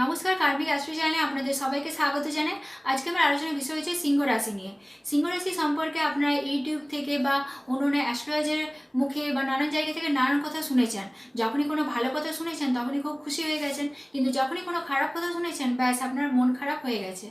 নমস্কার কার্মিক অ্যাস্ট্রো চ্যানেলে আপনাদের সবাইকে স্বাগত জানাই। আজকে আমার আলোচনার বিষয় হচ্ছে সিংহ রাশি নিয়ে। সিংহ রাশি সম্পর্কে আপনারা ইউটিউব থেকে বা অন্য অন্য অ্যাস্ট্রোলজের মুখে বা নানান জায়গা থেকে নানান কথা শুনেছেন। যখনই কোনো ভালো কথা শুনেছেন, তখনই খুব খুশি হয়ে গেছেন। কিন্তু যখনই কোনো খারাপ কথা শুনেছেন, ব্যাস আপনার মন খারাপ হয়ে গেছে।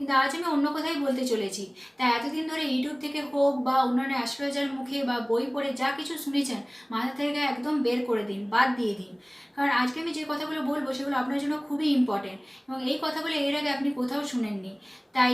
কিন্তু আজ আমি অন্য কথাই বলতে চলেছি। তাই এতদিন ধরে ইউটিউব থেকে হোক বা অন্যান্য অ্যাস্ট্রোলজার মুখে বা বই পড়ে যা কিছু শুনেছেন, মাথা থেকে একদম বের করে দিন, বাদ দিয়ে দিন। কারণ আজকে আমি যে কথাগুলো বলব সেগুলো আপনার জন্য খুবই ইম্পর্টেন্ট এবং এই কথাগুলো এর আগে আপনি কোথাও শুনেননি। তাই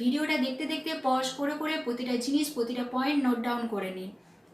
ভিডিওটা দেখতে দেখতে পজ করে করে প্রতিটা জিনিস, প্রতিটা পয়েন্ট নোট ডাউন করে নিন।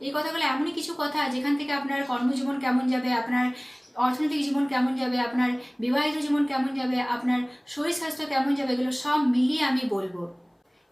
এই কথাগুলো এমনই কিছু কথা যেখান থেকে আপনার কর্মজীবন কেমন যাবে, আপনার অর্থনৈতিক জীবন কেমন যাবে, আপনার বিবাহিত জীবন কেমন যাবে, আপনার শরীর স্বাস্থ্য কেমন যাবে, এগুলো সব মিলিয়ে আমি বলব।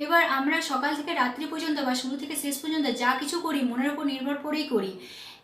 এবার আমরা সকাল থেকে রাত্রি পর্যন্ত বা শুরু থেকে শেষ পর্যন্ত যা কিছু করি, মনের উপর নির্ভর করেই করি।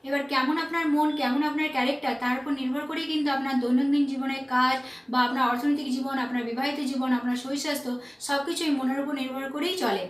এবার কেমন আপনার মন, কেমন আপনার ক্যারেক্টার তার উপর নির্ভর করেই কিন্তু আপনার দৈনন্দিন জীবনের কাজ বা আপনার অর্থনৈতিক জীবন, আপনার বিবাহিত জীবন, আপনার শরীর স্বাস্থ্য সব কিছুই মনের উপর নির্ভর করেই চলে।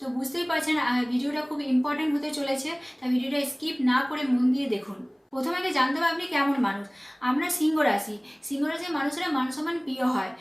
তো বুঝতেই পারছেন ভিডিওটা খুব ইম্পর্টেন্ট হতে চলেছে, তাই ভিডিওটা স্কিপ না করে মন দিয়ে দেখুন। প্রথমে আগে জানতে হবে আপনি কেমন মানুষ। আমরা সিংহ রাশি সিংহ রাশির মানুষেরা মান সম্মান প্রিয় হয়।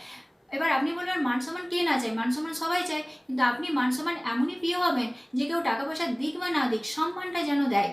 এবার আপনি বলবেন, মান সম্মান কে না চায়? মান সম্মান সবাই চায়। কিন্তু আপনি মান সম্মান এমনই প্রিয় হবেন যে কেউ টাকা পয়সা দিক বা না দিক সম্মানটা যেন দেয়।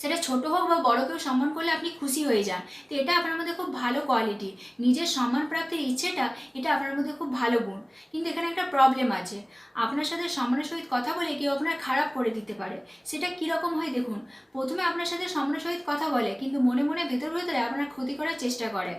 সেটা ছোট হোক বা বড় কেউ সম্মান করলে আপনি খুশি হয়ে যান। তো এটা আপনার মধ্যে খুব ভালো কোয়ালিটি নিজের সম্মান প্রাপ্তির ইচ্ছেটা, এটা আপনার মধ্যে খুব ভালো গুণ। কিন্তু এখানে একটা প্রবলেম আছে। আপনার সাথে সম্মানের সহিত কথা বলে কেউ আপনার খারাপ করে দিতে পারে। সেটা কীরকম হয় দেখুন, প্রথমে আপনার সাথে সম্মানের সহিত কথা বলে, কিন্তু মনে মনে ভেতর ভেতরে আপনার ক্ষতি করার চেষ্টা করে।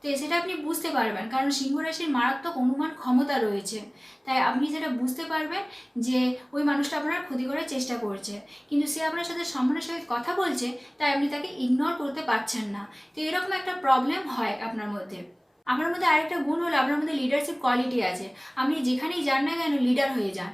তো সেটা আপনি বুঝতে পারবেন, কারণ সিংহ রাশির মারাত্মক অনুমান ক্ষমতা রয়েছে। তাই আপনি সেটা বুঝতে পারবেন যে ওই মানুষটা আপনার ক্ষতি করার চেষ্টা করছে। কিন্তু সে আপনার সাথে সম্মানের সহিত কথা বলছে, তাই আপনি তাকে ইগনোর করতে পারছেন না। তো এরকম একটা প্রবলেম হয় আপনার মধ্যে। আপনার মধ্যে আরেকটা গুণ হলো, আপনার মধ্যে লিডারশিপ কোয়ালিটি আছে। আপনি যেখানেই যান না কেন লিডার হয়ে যান।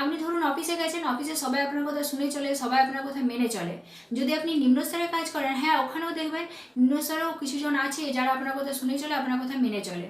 আপনি ধরুন অফিসে গেছেন অফিসে সবাই আপনার কথা শুনে চলে, সবাই আপনার কথা মেনে চলে। যদি আপনি নিম্নস্তরে কাজ করেন হ্যাঁ ওখানেও দেখবেন নিম্নস্তরেও কিছুজন আছে যারা আপনার কথা শুনে চলে, আপনার কথা মেনে চলে।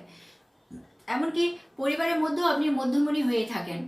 এমনকি পরিবারের মধ্যেও আপনি মধ্যমণি হয়ে থাকেন।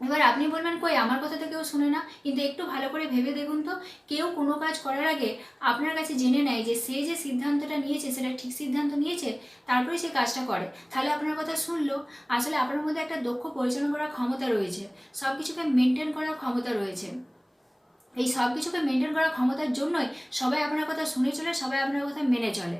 এবার আপনি বলবেন, কই, আমার কথা তো কেউ শুনে না। কিন্তু একটু ভালো করে ভেবে দেখুন তো, কেউ কোনো কাজ করার আগে আপনার কাছে জেনে নেয় যে সে যে সিদ্ধান্তটা নিয়েছে, সেটা ঠিক সিদ্ধান্ত নিয়েছে, তারপরে সে কাজটা করে। তাহলে আপনার কথা শুনলো। আসলে আপনার মধ্যে একটা দক্ষ পরিচালনা করার ক্ষমতা রয়েছে। সব কিছুকে মেনটেন করার ক্ষমতা রয়েছে। এই সব কিছুকে মেনটেন করার ক্ষমতার জন্যই সবাই আপনার কথা শুনে চলে, সবাই আপনার কথা মেনে চলে।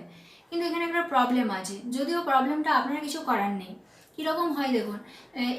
কিন্তু এখানে একটা প্রবলেম আছে। যদিও প্রবলেমটা আপনার কিছু করার নেই। কীরকম হয় দেখুন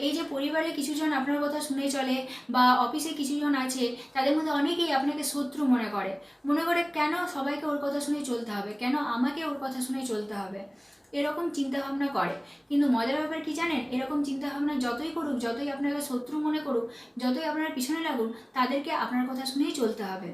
এই যে পরিবারে কিছুজন আপনার কথা শুনে চলে বা অফিসে কিছুজন আছে, তাদের মধ্যে অনেকেই আপনাকে শত্রু মনে করে। মনে করে কেন সবাইকে ওর কথা শুনে চলতে হবে? কেন আমাকে ওর কথা শুনে চলতে হবে? এরকম চিন্তাভাবনা করে। কিন্তু মজার ব্যাপার কি জানেন? এরকম চিন্তাভাবনা যতই করুক, যতই আপনাকে শত্রু মনে করুক, যতই আপনার পিছনে লাগুন তাদেরকে আপনার কথা শুনেই চলতে হবে।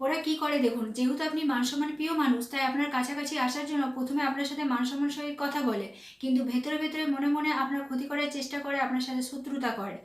ওরা কি করে দেখুন? যেহেতু আপনি মানসম্মান প্রিয় মানুষ, তাই আপনার কাছাকাছি আসার জন্য প্রথমে আপনার সাথে মানসম্মান সহিত কথা বলে। কিন্তু ভেতরে ভেতরে মনে মনে আপনার ক্ষতি করার চেষ্টা করে, আপনার সাথে শত্রুতা করে।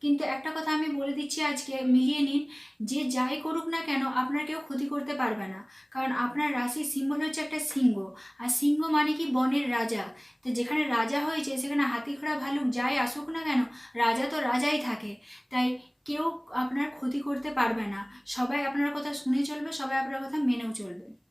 কিন্তু একটা কথা আমি বলে দিচ্ছি আজকে, মিলিয়ে নিন, যে যাই করুক না কেন আপনার কেউ ক্ষতি করতে পারবে না। কারণ আপনার রাশির সিম্বল হচ্ছে একটা সিংহ। আর সিংহ মানে কি? বনের রাজা। তো যেখানে রাজা হয়েছে, সেখানে হাতি ঘোড়া ভালুক যাই আসুক না কেন, রাজা তো রাজাই থাকে। তাই কেউ আপনার ক্ষতি করতে পারবে না। সবাই আপনার কথা শুনে চলবে, সবাই আপনার কথা মেনেও চলবে।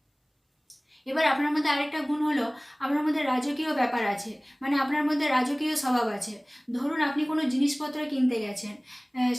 এবার আপনার মধ্যে আরেকটা গুণ হলো, আপনার মধ্যে রাজকীয় ব্যাপার আছে মানে আপনার মধ্যে রাজকীয় স্বভাব আছে। ধরুন আপনি কোনো জিনিসপত্র কিনতে গেছেন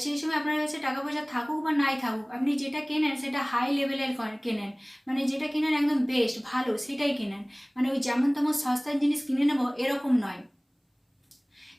সেই সময় আপনার কাছে টাকা পয়সা থাকুক বা নাই থাকুক, আপনি যেটা কেনেন সেটা হাই লেভেলের কেনেন। মানে যেটা কেনেন একদম বেস্ট ভালো, সেটাই কেনেন। মানে ওই যেমন তেমন সস্তার জিনিস কিনে নেব, এরকম নয়।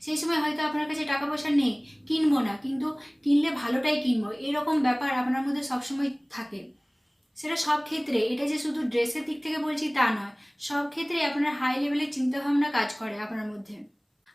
সেই সময় হয়তো আপনার কাছে টাকা পয়সা নেই, কিনবো না, কিন্তু কিনলে ভালোটাই কিনবো, এরকম ব্যাপার আপনার মধ্যে সবসময় থাকে। সেটা সব ক্ষেত্রে, এটা যে শুধু ড্রেসের দিক থেকে বলছি তা নয়, সব ক্ষেত্রে আপনার হাই লেভেলের চিন্তাভাবনা কাজ করে আপনার মধ্যে।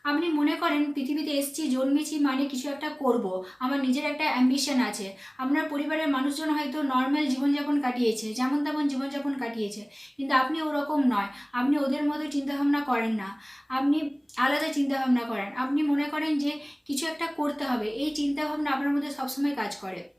আপনি মনে করেন পৃথিবীতে এসছি, জন্মেছি মানে কিছু একটা করব, আমার নিজের একটা অ্যাম্বিশন আছে, আপনার পরিবারের মানুষজন হয়তো নর্মাল জীবনযাপন কাটিয়েছে, যেমন তেমন জীবনযাপন কাটিয়েছে, কিন্তু আপনি ওরকম নয়, আপনি ওদের মতো চিন্তাভাবনা করেন না, আপনি আলাদা চিন্তাভাবনা করেন, আপনি মনে করেন যে কিছু একটা করতে হবে, এই চিন্তাভাবনা আপনার মধ্যে সবসময় কাজ করে।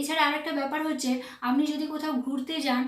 এছাড়া আরেকটা ব্যাপার হচ্ছে, আপনি যদি কোথাও ঘুরতে যান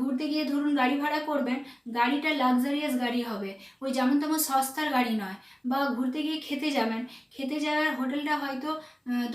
ঘুরতে গিয়ে ধরুন গাড়ি ভাড়া করবেন, গাড়িটা লাক্সারিয়াস গাড়ি হবে। ওই যেমন তেমন সস্তার গাড়ি নয়। বা ঘুরতে গিয়ে খেতে যাবেন, খেতে যাওয়ার হোটেলটা হয়তো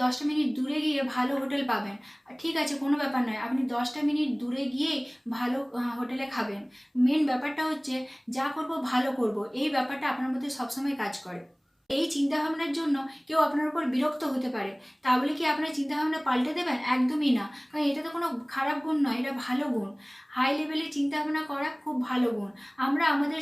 দশটা মিনিট দূরে গিয়ে ভালো হোটেল পাবেন। ঠিক আছে, কোনো ব্যাপার নয়, আপনি দশটা মিনিট দূরে গিয়েই ভালো হোটেলে খাবেন। মেন ব্যাপারটা হচ্ছে, যা করব ভালো করব, এই ব্যাপারটা আপনার মধ্যে সবসময় কাজ করে। এই চিন্তাভাবনার জন্য কেউ আপনার উপর বিরক্ত হতে পারে। তা বলে কি আপনার চিন্তাভাবনা পাল্টে দেবেন? একদমই না। কারণ এটা তো কোনো খারাপ গুণ নয়, এটা ভালো গুণ। হাই লেভেলে চিন্তাভাবনা করা খুব ভালো গুণ। আমরা আমাদের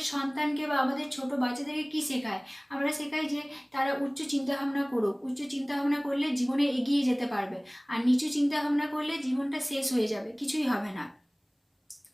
সন্তানকে বা আমাদের ছোট বাচ্চাদেরকে কি শেখাই? আমরা শেখাই যে তারা উচ্চ চিন্তাভাবনা করুক। উচ্চ চিন্তাভাবনা করলে জীবনে এগিয়ে যেতে পারবে। আর নিচু চিন্তাভাবনা করলে জীবনটা শেষ হয়ে যাবে। কিছুই হবে না।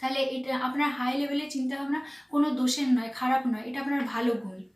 তাহলে এটা আপনার হাই লেভেলের চিন্তাভাবনা কোনো দোষের নয়, খারাপ নয়। এটা আপনার ভালো গুণ।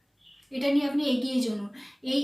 এটা নিয়ে আপনি এগিয়ে চলুন। এই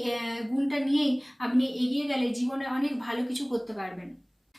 গুণটা নিয়েই আপনি এগিয়ে গেলে জীবনে অনেক ভালো কিছু করতে পারবেন।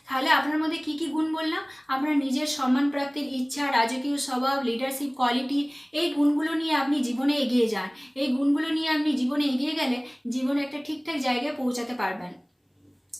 তাহলে আপনার মধ্যে কি কি গুণ বললাম? আপনার নিজের সম্মান প্রাপ্তির ইচ্ছা, রাজকীয় স্বভাব লিডারশিপ কোয়ালিটি এই গুণগুলো নিয়ে আপনি জীবনে এগিয়ে যান। এই গুণগুলো নিয়ে আপনি জীবনে এগিয়ে গেলে জীবনে একটা ঠিকঠাক জায়গায় পৌঁছাতে পারবেন।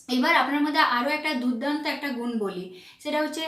এবার আপনার মধ্যে আরও একটা দুর্দান্ত একটা গুণ বলি। সেটা হচ্ছে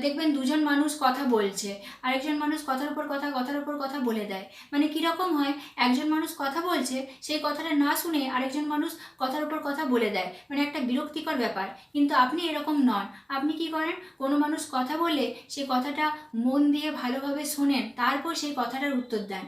দেখবেন দুজন মানুষ কথা বলছে, আরেকজন মানুষ কথার উপর কথা, কথার উপর কথা বলে দেয়। মানে কীরকম হয়, একজন মানুষ কথা বলছে, সেই কথাটা না শুনে আরেকজন মানুষ কথার উপর কথা বলে দেয়। মানে একটা বিরক্তিকর ব্যাপার। কিন্তু আপনি এরকম নন। আপনি কি করেন, কোনো মানুষ কথা বলে সেই কথাটা মন দিয়ে ভালোভাবে শোনেন, তারপর সেই কথাটার উত্তর দেন।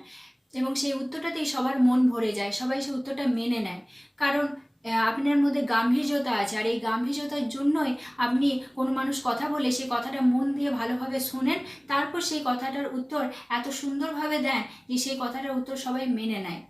এবং সেই উত্তরটাতেই সবার মন ভরে যায়, সবাই সেই উত্তরটা মেনে নেয়। কারণ আপনার মধ্যে গাম্ভীর্যতা আছে। আর এই গাম্ভীর্যতার জন্যই আপনি কোনো মানুষ কথা বলে সেই কথাটা মন দিয়ে ভালোভাবে শোনেন, তারপর সেই কথাটার উত্তর এত সুন্দরভাবে দেন যে সেই কথাটার উত্তর সবাই মেনে নেয়।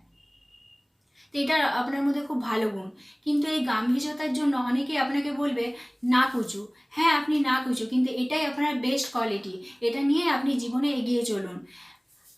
তো এটা আপনার মধ্যে খুব ভালো গুণ। কিন্তু এই গাম্ভীর্যতার জন্য অনেকেই আপনাকে বলবে, না কুচু। হ্যাঁ আপনি না কুচু, কিন্তু এটাই আপনার বেস্ট কোয়ালিটি এটা নিয়ে আপনি জীবনে এগিয়ে চলুন।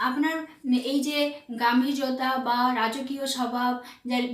আপনার এই যে গাম্ভীর্যতা বা রাজকীয় স্বভাব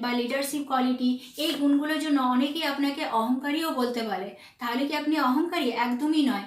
বা লিডারশিপ কোয়ালিটি এই গুণগুলোর জন্য অনেকেই আপনাকে অহংকারীও বলতে পারে। তাহলে কি আপনি অহংকারী? একদমই নয়।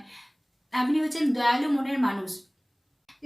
আপনি হচ্ছেন দয়ালু মনের মানুষ।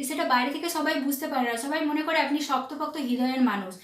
সেটা বাইরে থেকে সবাই বুঝতে পারে না। সবাই মনে করে আপনি শক্তপোক্ত হৃদয়ের মানুষ।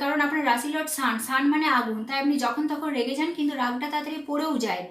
কারণ আপনার রাশি লট সান সান মানে আগুন। তাই আপনি যখন তখন রেগে যান, কিন্তু রাগটা তাড়াতাড়ি পড়েও যায়।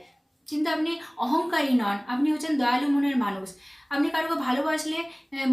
কিন্তু আপনি অহংকারী নন, আপনি হচ্ছেন দয়ালু মনের মানুষ। আপনি কারোকে ভালোবাসলে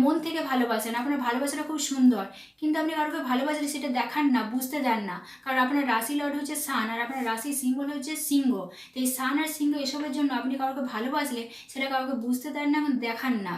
মন থেকে ভালোবাসেন, আপনার ভালোবাসাটা খুব সুন্দর। কিন্তু আপনি কারোকে ভালোবাসলে সেটা দেখান না, বুঝতে দেন না। কারণ আপনার রাশি লর্ড হচ্ছে সান আর আপনার রাশি সিম্বল হচ্ছে সিংহ। তো এই সান আর সিংহ এসবের জন্য আপনি কাউকে ভালোবাসলে সেটা কাউকে বুঝতে দেন না এবং দেখান না।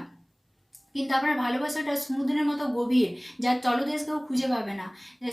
কিন্তু আপনার ভালোবাসাটা সমুদ্রের মতো গভীর, যার তলদেশ কেউ খুঁজে পাবে না।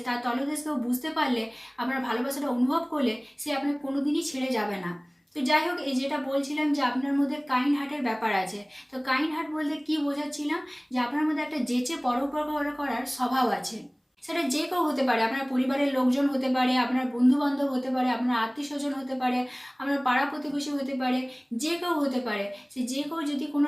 তার তলদেশ কেউ বুঝতে পারলে, আপনার ভালোবাসাটা অনুভব করলে সে আপনাকে কোনোদিনই ছেড়ে যাবে না। তো যাই হোক, এই যেটা বলছিলাম যে আপনার মধ্যে কাইন্ড হার্টের ব্যাপার আছে। তো কাইন্ড হার্ট বলতে কি বোঝাচ্ছিলাম? যে আপনার মধ্যে একটা যেচে পরোপকার করার স্বভাব আছে। সেটা যে কেউ হতে পারে, আপনার পরিবারের লোকজন হতে পারে, আপনার বন্ধু বান্ধব হতে পারে, আপনার আত্মীয় স্বজন হতে পারে, আপনার পাড়া প্রতিবেশী হতে পারে, যে কেউ হতে পারে। সে যে কেউ যদি কোনো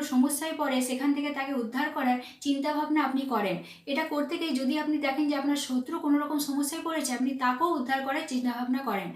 সমস্যায় পড়ে, সেখান থেকে তাকে উদ্ধার করার চিন্তাভাবনা আপনি করেন। এটা করতে গিয়ে যদি আপনি দেখেন যে আপনার শত্রু কোনো রকম সমস্যায় পড়েছে, আপনি তাকেও উদ্ধার করার চিন্তাভাবনা করেন।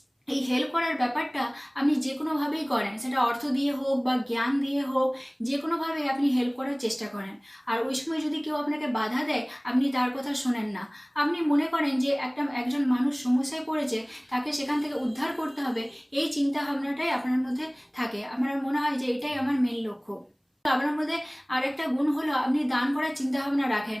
এই হেল্প করার ব্যাপারটা আপনি যে কোনোভাবেই করেন, সেটা অর্থ দিয়ে হোক বা জ্ঞান দিয়ে হোক যে কোনোভাবে আপনি হেল্প করার চেষ্টা করেন। আর ওই সময় যদি কেউ আপনাকে বাধা দেয়, আপনি তার কথা শোনেন না। আপনি মনে করেন যে একটা, একজন মানুষ সমস্যায় পড়েছে, তাকে সেখান থেকে উদ্ধার করতে হবে, এই চিন্তা ভাবনাটাই আপনার মধ্যে থাকে। আমার মনে হয় যে এটাই আমার মেন লক্ষ্য। আপনার মধ্যে আরেকটা গুণ হলো, আপনি দান করার চিন্তা ভাবনা রাখেন।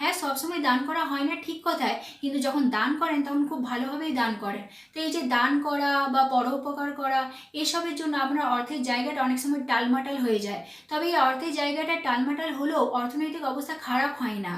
হ্যাঁ সবসময় দান করা হয় না ঠিক কথায়, কিন্তু যখন দান করেন, তখন খুব ভালোভাবেই দান করেন। তো এই যে দান করা বা পরোপকার করা, এসবের জন্য আপনার অর্থের জায়গাটা অনেক সময় টালমাটাল হয়ে যায়। তবে এই অর্থের জায়গাটা টালমাটাল হলেও অর্থনৈতিক অবস্থা খারাপ হয় না।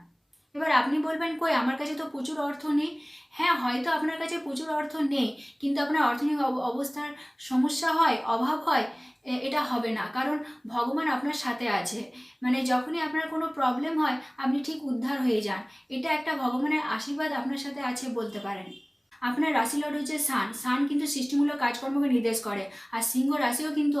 এবার আপনি বলবেন, কই, আমার কাছে তো প্রচুর অর্থ নেই। হ্যাঁ হয়তো আপনার কাছে প্রচুর অর্থ নেই, কিন্তু আপনার অর্থনৈতিক অব- অবস্থার সমস্যা হয়, অভাব হয় এটা হবে না। কারণ ভগবান আপনার সাথে আছে। মানে যখনই আপনার কোনো প্রবলেম হয়, আপনি ঠিক উদ্ধার হয়ে যান। এটা একটা ভগবানের আশীর্বাদ আপনার সাথে আছে বলতে পারেন। আপনার রাশি লর্ড হচ্ছে সান সান কিন্তু সৃষ্টিমূলক কাজকর্মকে নির্দেশ করে। আর সিংহ রাশিও কিন্তু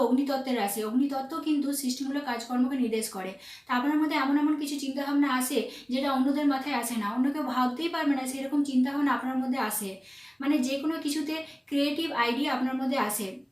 অগ্নিতত্ত্বের রাশি। অগ্নিতত্ত্ব কিন্তু সৃষ্টিমূলক কাজকর্মকে নির্দেশ করে। তা আপনার মধ্যে এমন এমন কিছু চিন্তাভাবনা আসে যেটা অন্যদের মাথায় আসে না। অন্য কেউ ভাবতেই পারবে না সেরকম চিন্তাভাবনা আপনার মধ্যে আসে। মানে যে কোনো কিছুতে ক্রিয়েটিভ আইডিয়া আপনার মধ্যে আসে।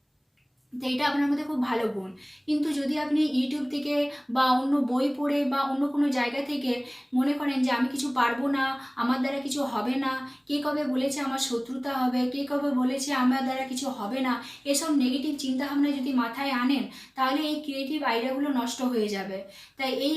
তো এটা আপনার মধ্যে খুব ভালো গুণ। কিন্তু যদি আপনি ইউটিউব থেকে বা অন্য বই পড়ে বা অন্য কোনো জায়গা থেকে মনে করেন যে আমি কিছু পারব না, আমার দ্বারা কিছু হবে না, কে কবে বলেছে আমার শত্রুতা হবে, কে কবে বলেছে আমার দ্বারা কিছু হবে না, এসব নেগেটিভ চিন্তাভাবনা যদি মাথায় আনেন, তাহলে এই ক্রিয়েটিভ আইডিয়াগুলো নষ্ট হয়ে যাবে। তাই এই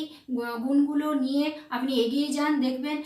গুণগুলো নিয়ে আপনি এগিয়ে যান, দেখবেন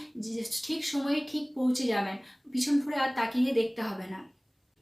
ঠিক সময়ে ঠিক পৌঁছে যাবেন। পিছন ফিরে আর তাকিয়ে দেখতে হবে না।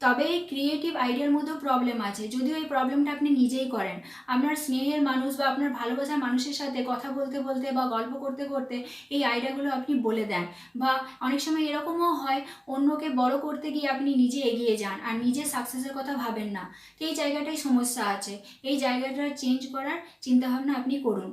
তবে এই ক্রিয়েটিভ আইডিয়ার মধ্যেও প্রবলেম আছে। যদিও এই প্রবলেমটা আপনি নিজেই করেন। আপনার স্নেহের মানুষ বা আপনার ভালোবাসার মানুষের সাথে কথা বলতে বলতে বা গল্প করতে করতে এই আইডিয়াগুলো আপনি বলে দেন। বা অনেক সময় এরকমও হয়, অন্যকে বড় করতে গিয়ে আপনি নিজে এগিয়ে যান আর নিজে সাকসেসের কথা ভাবেন না। তো এই জায়গাটাই সমস্যা আছে। এই জায়গাটা চেঞ্জ করার চিন্তাভাবনা আপনি করুন।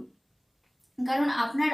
কারণ আপনার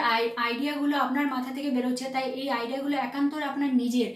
আইডিয়াগুলো আপনার মাথা থেকে বেরোচ্ছে, তাই এই আইডিয়াগুলো একান্তর আপনার নিজের।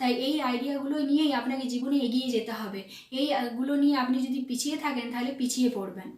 তাই এই আইডিয়াগুলো নিয়েই আপনাকে জীবনে এগিয়ে যেতে হবে। এই গুলো নিয়ে আপনি যদি পিছিয়ে থাকেন, তাহলে পিছিয়ে পড়বেন।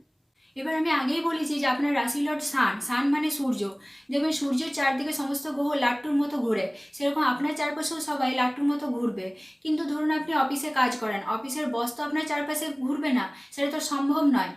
এবার আমি আগেই বলেছি যে আপনার রাশি লট সান সান মানে সূর্য। দেখবেন সূর্যের চারদিকে সমস্ত গ্রহ লাট্টুর মতো ঘুরে। সেরকম আপনার চারপাশেও সবাই লাট্টুর মতো ঘুরবে। কিন্তু ধরুন আপনি অফিসে কাজ করেন, অফিসের বস তো আপনার চারপাশে ঘুরবে না, সেটা তো সম্ভব নয়।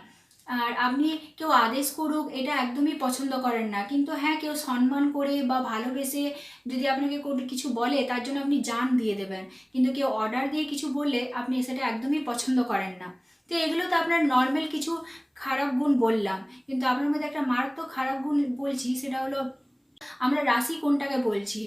আর আপনি কেউ আদেশ করুক, এটা একদমই পছন্দ করেন না। কিন্তু হ্যাঁ কেউ সম্মান করে বা ভালোবেসে যদি আপনাকে কিছু বলে, তার জন্য আপনি জান দিয়ে দেবেন। কিন্তু কেউ অর্ডার দিয়ে কিছু বললে, আপনি সেটা একদমই পছন্দ করেন না। তো এগুলো তো আপনার নর্মাল কিছু খারাপ গুণ বললাম। কিন্তু আপনার মধ্যে একটা মারাত্মক খারাপ গুণ বলছি, সেটা হলো আমরা রাশি কোনটাকে বলছি?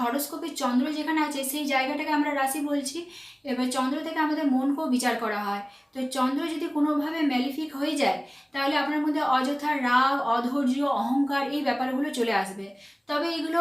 হরস্কোপের চন্দ্র যেখানে আছে, সেই জায়গাটাকে আমরা রাশি বলছি। এবার চন্দ্র থেকে আমাদের মনকেও বিচার করা হয়। তো চন্দ্র যদি কোনোভাবে ম্যালিফিক হয়ে যায়, তাহলে আপনার মধ্যে অযথা রাগ, অধৈর্য, অহংকার এই ব্যাপারগুলো চলে আসবে। তবে এগুলো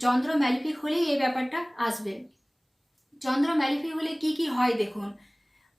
চন্দ্র ম্যালিফিক হলেই এই ব্যাপারটা আসবে। চন্দ্র ম্যালিফিক হলে কি কি হয় দেখুন।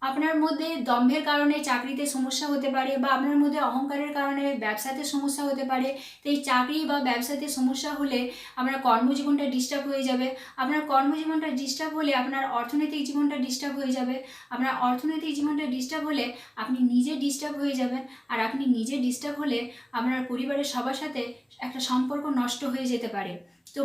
আপনার মধ্যে দম্ভের কারণে চাকরিতে সমস্যা হতে পারে বা আপনার মধ্যে অহংকারের কারণে ব্যবসাতে সমস্যা হতে পারে, তো এই চাকরি বা ব্যবসাতে সমস্যা হলে আপনার কর্মজীবনটা ডিস্টার্ব হয়ে যাবে। আপনার কর্মজীবনটা ডিস্টার্ব হলে আপনার অর্থনৈতিক জীবনটা ডিস্টার্ব হয়ে যাবে। আপনার অর্থনৈতিক জীবনটা ডিস্টার্ব হলে আপনি নিজে ডিস্টার্ব হয়ে যাবেন আর আপনি নিজে ডিস্টার্ব হলে আপনার পরিবারের সবার সাথে একটা সম্পর্ক নষ্ট হয়ে যেতে পারে। তো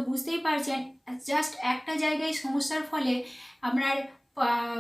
বুঝতেই পারছেন জাস্ট একটা জায়গায় সমস্যার ফলে আপনার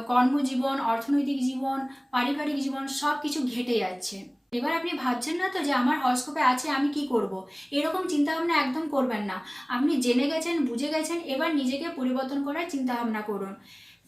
কর্মজীবন, অর্থনৈতিক জীবন, পারিবারিক জীবন সব কিছু ঘেটে যাচ্ছে। এবার আপনি ভাবছেন না তো যে আমার হরস্কোপে আছে, আমি কি করব। এরকম চিন্তাভাবনা একদম করবেন না। আপনি জেনে গেছেন, বুঝে গেছেন, এবার নিজেকে পরিবর্তন করার চিন্তাভাবনা করুন।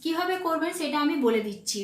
কীভাবে করবেন সেটা আমি বলে দিচ্ছি।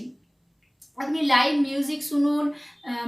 আপনি লাইভ মিউজিক শুনুন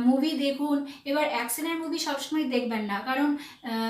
মুভি দেখুন, এবার অ্যাকশনের মুভি সবসময় দেখবেন না। কারণ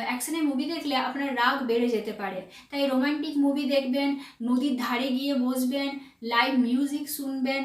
অ্যাকশনের মুভি দেখলে আপনার রাগ বেড়ে যেতে পারে। তাই রোমান্টিক মুভি দেখবেন, নদীর ধারে গিয়ে বসবেন লাইভ মিউজিক শুনবেন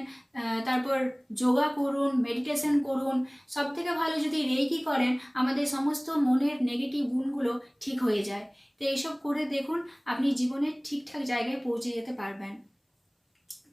তারপর যোগা করুন মেডিটেশন করুন। সব থেকে ভালো যদি রেকি করেন, আমাদের সমস্ত মনের নেগেটিভ গুণগুলো ঠিক হয়ে যায়। তো এইসব করে দেখুন, আপনি জীবনের ঠিকঠাক জায়গায় পৌঁছে যেতে পারবেন।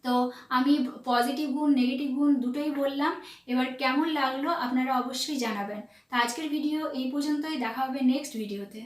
তো আমি পজিটিভ গুণ নেগেটিভ গুণ দুটোই বললাম। এবার কেমন লাগল আপনারা অবশ্যই জানাবেন। তো আজকের ভিডিও এই পর্যন্তই, দেখা হবে নেক্সট ভিডিওতে